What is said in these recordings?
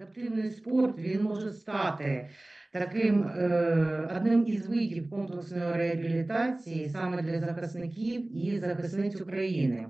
Адаптивний спорт він може стати таким е, одним із видів комплексної реабілітації саме для захисників і захисниць України.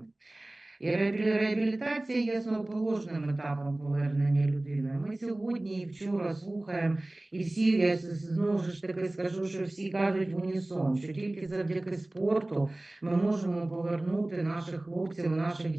І реабілітація є основоположним етапом повернення людини. Ми сьогодні і вчора слухаємо, і всі я знову ж таки скажу, що всі кажуть в унісон, що тільки завдяки спорту ми можемо повернути наших хлопців, наших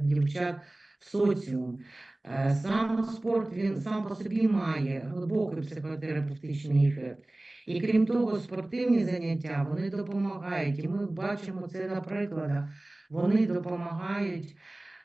дівчат в соціум. Е, Сам спорт він сам по собі має глибокий психотерапевтичний ефект. І крім того, спортивні заняття вони допомагають, і ми бачимо це на прикладах. Вони допомагають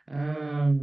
е,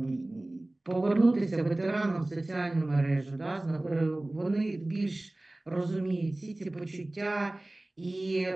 повернутися ветеранам в соціальну мережу. Да? е, Вони більш розуміють всі ці почуття. І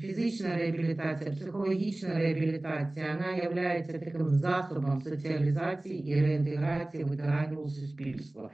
фізична реабілітація, психологічна реабілітація, вона є таким засобом соціалізації і реінтеграції ветеранів у суспільство.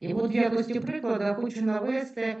І от в якості прикладу хочу навести,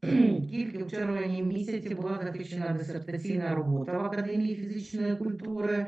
тільки в червні місяці була захищена дисертаційна робота в Академії фізичної культури.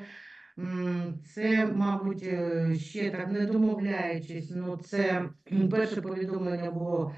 Це, мабуть, е, ще так не домовляючись, ну це перше повідомлення було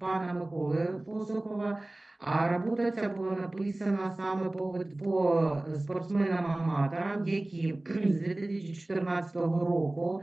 пана Миколи Посохова, а робота ця була написана саме по, по спортсменам-аматорам, які з 2014 року,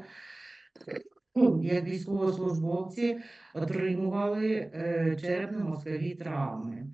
як військовослужбовці, отримували е, черепно-мозкові травми.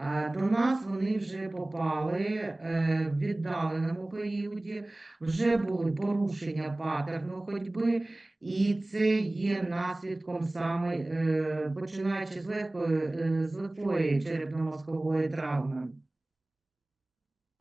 А До нас вони вже попали е, в віддаленому періоді, вже були порушення патерну ходьби, і це є наслідком саме, е, починаючи з легкої, е, з легкої черепно-мозкової травми.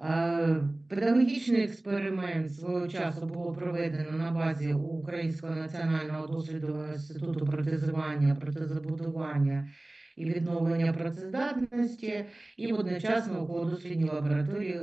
Е, Педагогічний експеримент свого часу було проведено на базі Українського національного дослідного інституту протезування, протезобудування і відновлення працездатності, і водночас науково-дослідні лабораторії е,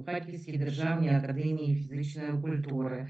в Харківській державній академії фізичної культури.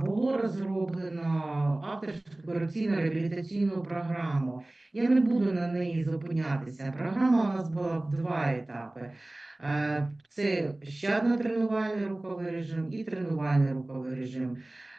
Було розроблено авторську корекційно-реабілітаційну програму. Я не буду на неї зупинятися. Програма у нас була в два етапи. Е, Це щадно-тренувальний руховий режим і тренувальний руховий режим.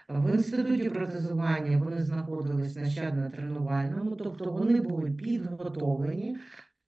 В інституті протезування вони знаходились на щадно-тренувальному, тобто вони були підготовлені,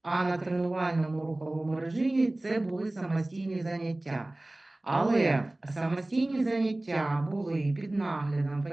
а на тренувальному руховому режимі це були самостійні заняття. Але самостійні заняття були під наглядом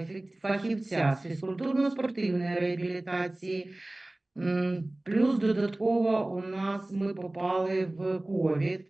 фахівця з фізкультурно-спортивної реабілітації. Плюс додатково у нас ми попали в ковід,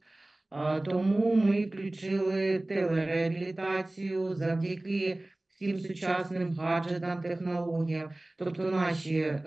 тому ми включили телереабілітацію завдяки всім сучасним гаджетам, технологіям. Тобто наші е,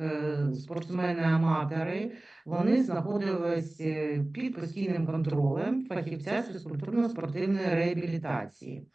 спортсмени-аматори вони знаходились е, під постійним контролем фахівця з фізкультурно-спортивної реабілітації.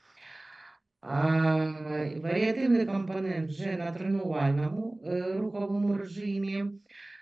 Варіативний компонент вже на тренувальному е, руховому режимі.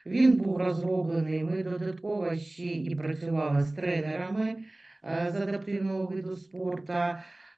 Він був розроблений. Ми додатково ще і працювали з тренерами е, з адаптивного виду спорту.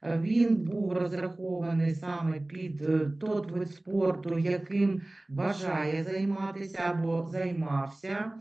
Е, Він був розрахований саме під е, тот вид спорту, яким бажає займатися або займався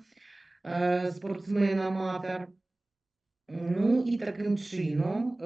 е, спортсмен-аматор. Ну і таким чином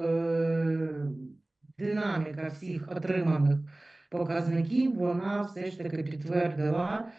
динаміка всіх отриманих показників, вона все ж таки підтвердила,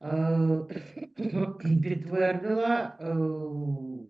підтвердила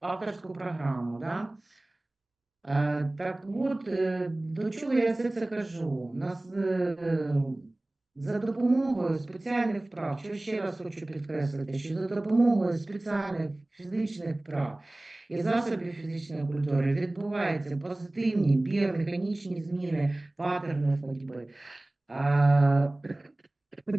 авторську програму. Да? Так от, е, до чого я все це кажу? Нас е, за допомогою спеціальних вправ, що ще раз хочу підкреслити, що за допомогою спеціальних фізичних вправ і засобів фізичної культури відбуваються позитивні біомеханічні зміни патерну ходьби.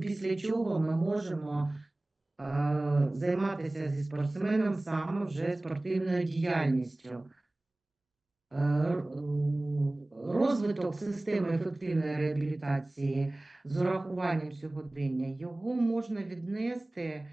Після чого ми можемо займатися зі спортсменом саме вже спортивною діяльністю. Е, р- Розвиток системи ефективної реабілітації з урахуванням сьогодення його можна віднести е,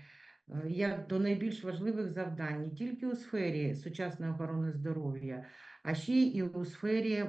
як до найбільш важливих завдань не тільки у сфері сучасної охорони здоров'я, а ще і у сфері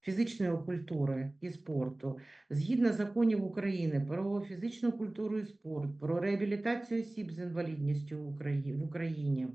фізичної культури і спорту. Згідно законів України про фізичну культуру і спорт, про реабілітацію осіб з інвалідністю в Україні.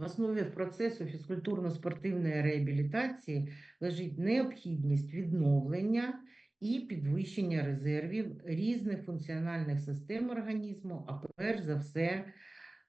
В основі процесу фізкультурно-спортивної реабілітації лежить необхідність відновлення і підвищення резервів різних функціональних систем організму, а перш за все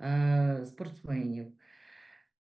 е, спортсменів.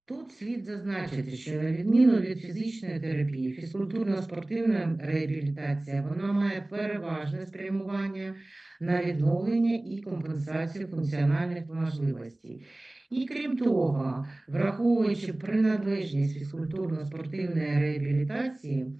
Тут слід зазначити, що на відміну від фізичної терапії, фізкультурно-спортивна реабілітація вона має переважне спрямування на відновлення і компенсацію функціональних можливостей. І крім того, враховуючи приналежність фізкультурно-спортивної реабілітації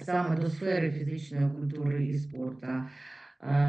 саме до сфери фізичної культури і спорту,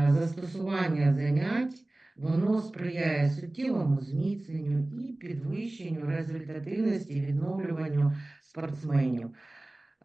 застосування занять воно сприяє суттєвому зміцненню і підвищенню результативності відновлюванню спортсменів.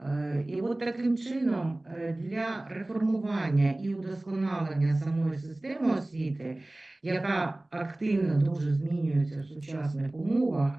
Е, І от таким чином е, для реформування і удосконалення самої системи освіти, яка активно дуже змінюється в сучасних умовах,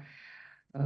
е,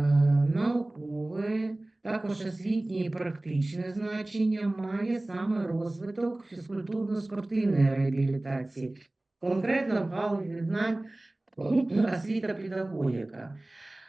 наукове, також освітнє і практичне значення має саме розвиток фізкультурно-спортивної реабілітації, конкретно в галузі знань освіта педагогіка.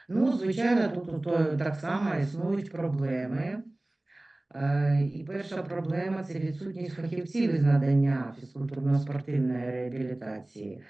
Ну, звичайно, тут то так само існують проблеми. Е, І перша проблема це відсутність фахівців із надання фізкультурно-спортивної реабілітації.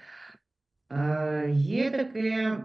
Е, Є таке,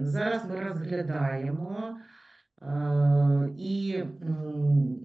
зараз ми розглядаємо е, і,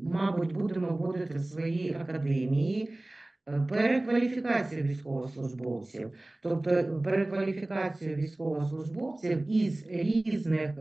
мабуть, будемо вводити в своїй академії е, перекваліфікацію військовослужбовців, тобто перекваліфікацію військовослужбовців із різних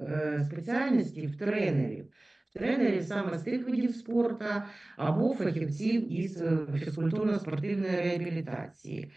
спеціальностей в тренерів. Тренерів саме з тих видів спорту або фахівців із фізкультурно-спортивної реабілітації.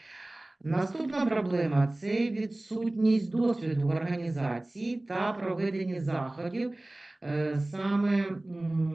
Наступна проблема це відсутність досвіду в організації та проведенні заходів е, саме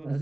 з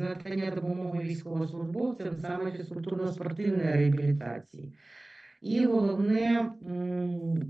допомоги військовослужбовцям, саме фізкультурно-спортивної реабілітації. І головне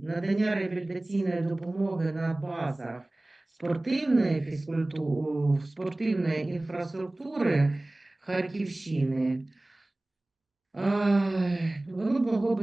надання реабілітаційної допомоги на базах спортивної фізкультури, спортивної інфраструктури Харківщини.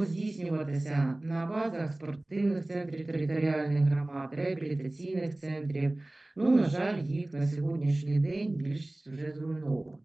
Е, би здійснюватися на базах спортивних центрів територіальних громад, реабілітаційних центрів. Ну, на жаль, їх на сьогоднішній день більшість вже зруйновано.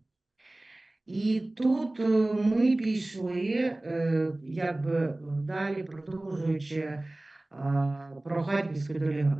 І тут е, ми пішли, е, якби далі продовжуючи а, про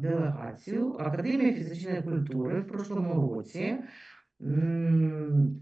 делегацію, Академія фізичної культури в прошлому році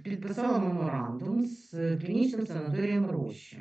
підписала меморандум з клінічним санаторієм Роща.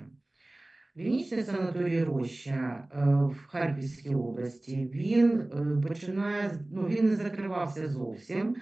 Клінічний санаторій Роща е, в Харківській області, він е, починає, ну, він не закривався зовсім.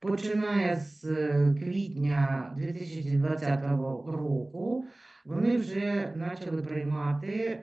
Починає з е, квітня 2020 року, вони вже почали приймати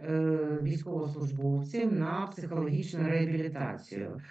військовослужбовців на психологічну реабілітацію.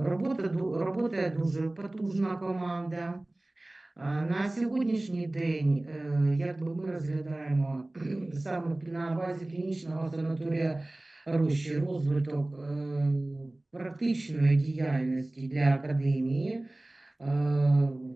Робота, робота дуже потужна команда. На сьогоднішній день, е, якби ми розглядаємо саме на базі клінічного санаторія Рощі розвиток е, практичної діяльності для академії, е,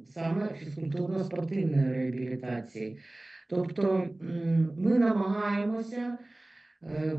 саме фізкультурно-спортивної реабілітації. Тобто ми намагаємося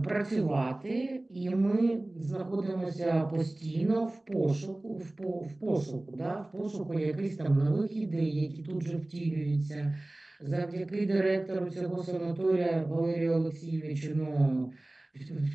працювати, і ми знаходимося постійно в пошуку, в, по, в пошуку, да, в пошуку якихось там нових ідей, які тут же втілюються. Завдяки директору цього санаторія Валерію Олексійовичу Новому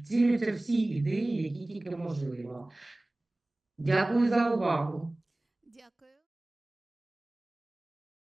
втілюються всі ідеї, які тільки можливо. Дякую за увагу.